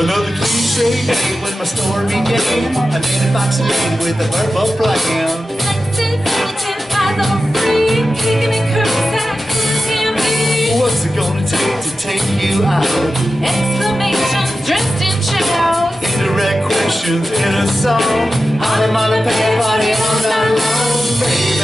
Another cliche day when my story began. I made a box lane with a verbal plan. What's it gonna take to take you out? Exclamations dressed in shouts. Indirect questions in a song. I'm on a party all night long, baby.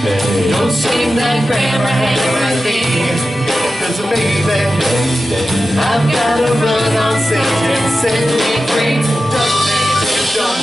Baby, Don't swing that grammar hammer me. Cause baby, I've gotta run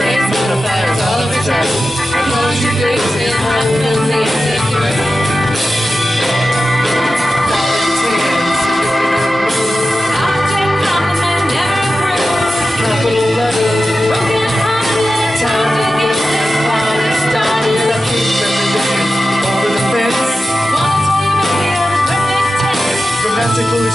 Misplaced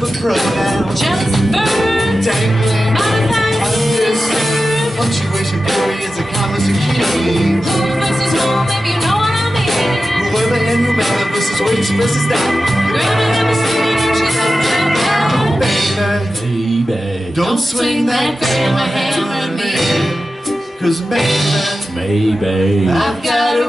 win. Possessive of pronoun. Jealous bird. Dangling. Modified. Understood. Punctuation periods and commas are key. Who versus who? Maybe you know what I mean. Whoever and whomever versus which versus that. Grammar never seen. She's up to well. Baby, baby, don't swing that grammar hammer at me. Cause baby, baby. I've gotta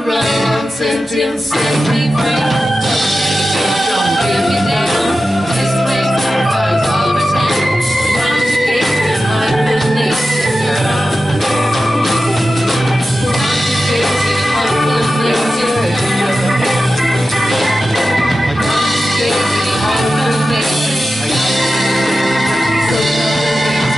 run on sentence. Set me